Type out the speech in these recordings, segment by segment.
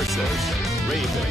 versus Raven.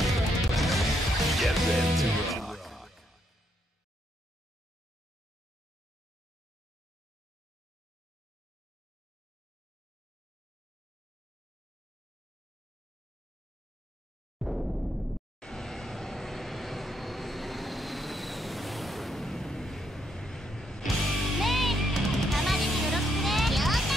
Get ready to rock.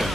生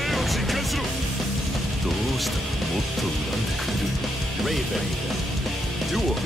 を実感しろどうしたらもっと恨んでくれる？Raven. Duel.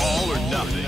All or nothing.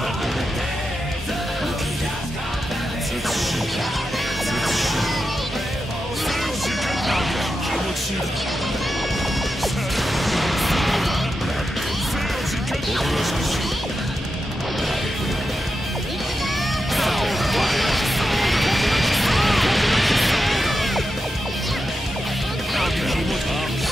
気持ちいい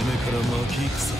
初めから負け戦.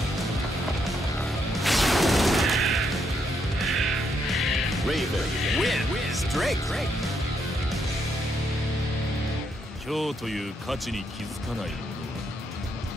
今日という価値に気づかない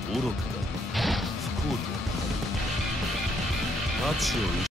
者は愚かだ。不幸である価値を